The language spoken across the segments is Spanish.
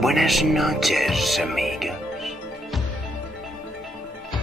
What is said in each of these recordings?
Buenas noches, amigos.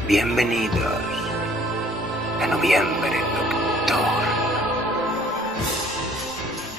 Bienvenidos a Noviembre Nocturno.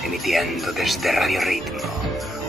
Emitiendo desde Radio Ritmo,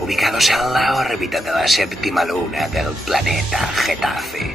ubicados en la órbita de la séptima luna del planeta Getafe.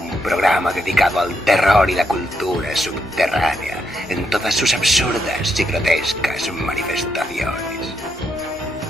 Un programa dedicado al terror y la cultura subterránea en todas sus absurdas y grotescas manifestaciones.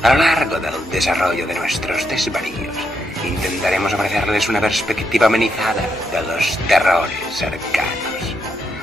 A lo largo del desarrollo de nuestros desvaríos, intentaremos ofrecerles una perspectiva amenizada de los terrores arcanos.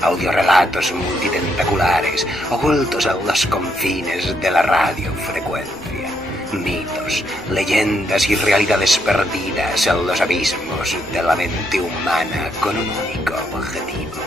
Audiorelatos multitentaculares ocultos en los confines de la radiofrecuencia. Mitos, leyendas y realidades perdidas en los abismos de la mente humana con un único objetivo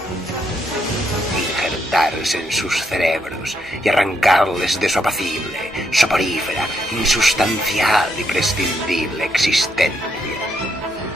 en sus cerebros y arrancarles de su apacible, soporífera, insustancial y prescindible existencia.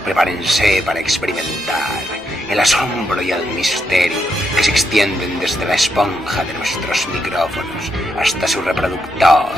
Prepárense para experimentar el asombro y el misterio que se extienden desde la esponja de nuestros micrófonos hasta su reproductor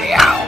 de audio.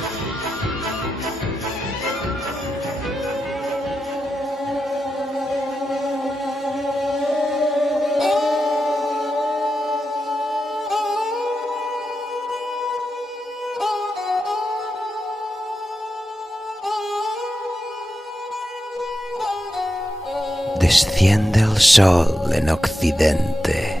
Desciende el sol en occidente,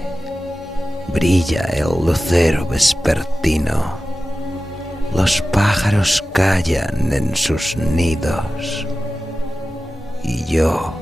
brilla el lucero vespertino, los pájaros callan en sus nidos y yo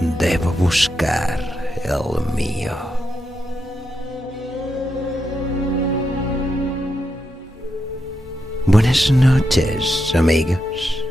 debo buscar el mío. Buenas noches, amigos.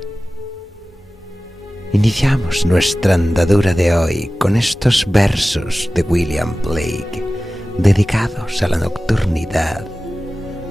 Iniciamos nuestra andadura de hoy con estos versos de William Blake dedicados a la nocturnidad,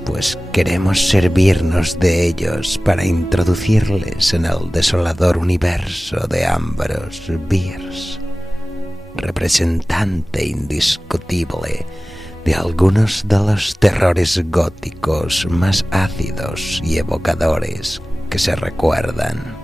pues queremos servirnos de ellos para introducirles en el desolador universo de Ambrose Bierce, representante indiscutible de algunos de los terrores góticos más ácidos y evocadores que se recuerdan.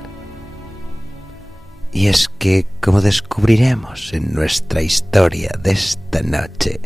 Y es que, como descubriremos en nuestra historia de esta noche,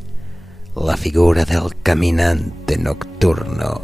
la figura del caminante nocturno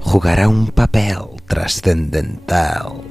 jugará un papel trascendental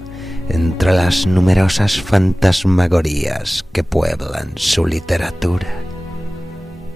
entre las numerosas fantasmagorías que pueblan su literatura,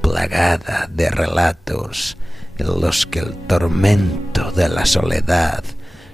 plagada de relatos en los que el tormento de la soledad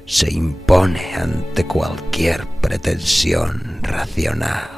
se impone ante cualquier pretensión racional.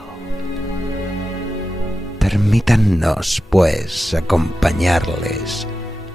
Permítannos, pues, acompañarles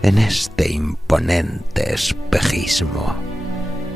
en este imponente espejismo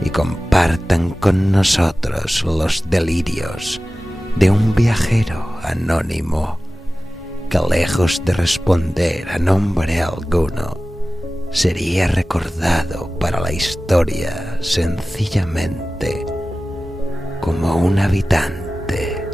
y compartan con nosotros los delirios de un viajero anónimo que lejos de responder a nombre alguno, sería recordado para la historia sencillamente como un habitante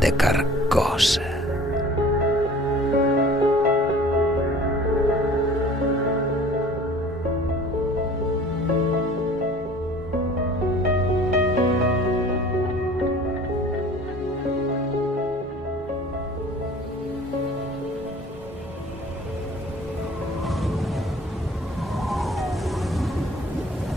de Carcosa.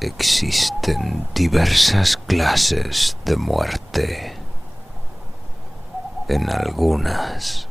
Existen diversas clases de muerte. En algunas,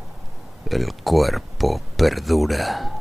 el cuerpo perdura.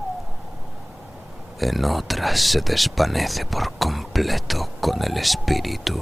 En otras se desvanece por completo con el espíritu.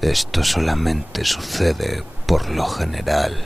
Esto solamente sucede por lo general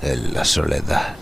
en la soledad.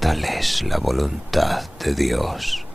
Tal es la voluntad de Dios.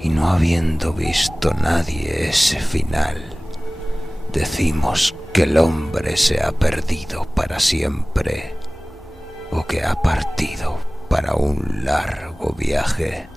Y no habiendo visto nadie ese final, decimos que el hombre se ha perdido para siempre o que ha partido para un largo viaje,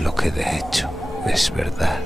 lo que de hecho es verdad.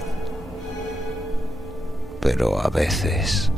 Pero a veces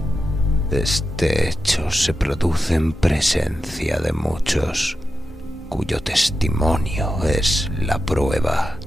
este hecho se produce en presencia de muchos cuyo testimonio es la prueba.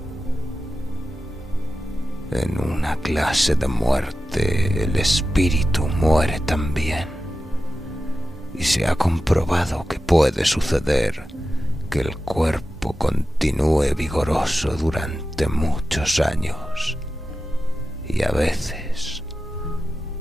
En una clase de muerte el espíritu muere también. Y se ha comprobado que puede suceder que el cuerpo continúe vigoroso durante muchos años. Y a veces,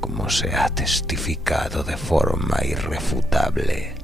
como se ha testificado de forma irrefutable,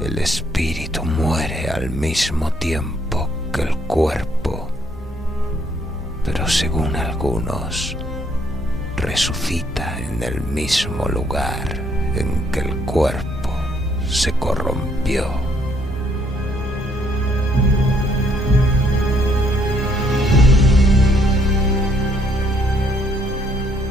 el espíritu muere al mismo tiempo que el cuerpo pero según algunos, resucita en el mismo lugar en que el cuerpo se corrompió.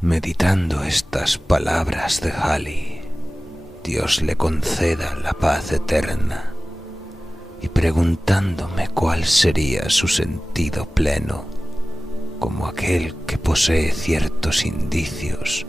Meditando estas palabras de Halley, Dios le conceda la paz eterna y preguntándome cuál sería su sentido pleno, como aquel que posee ciertos indicios,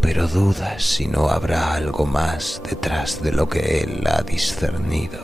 pero duda si no habrá algo más detrás de lo que él ha discernido.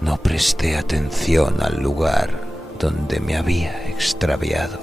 No presté atención al lugar donde me había extraviado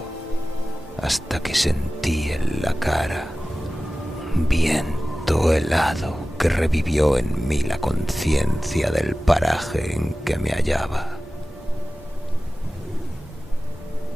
hasta que sentí en la cara helado que revivió en mí la conciencia del paraje en que me hallaba.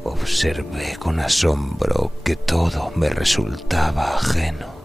Observé con asombro que todo me resultaba ajeno.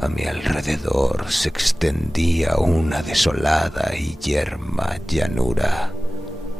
A mi alrededor se extendía una desolada y yerma llanura,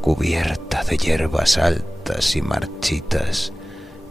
cubierta de hierbas altas y marchitas,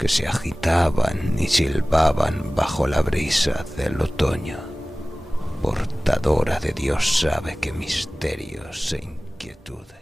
que se agitaban y silbaban bajo la brisa del otoño, portadora de Dios sabe qué misterios e inquietudes.